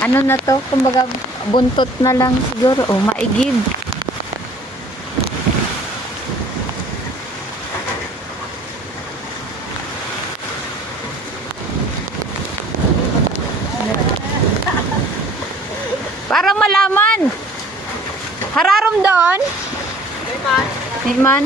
ano na to, kumbaga buntot na lang siguro, o maigib. Para malaman. Hararom doon. Iman.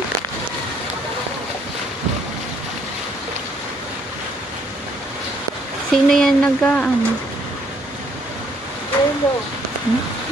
Sino yan nag ano? 嗯。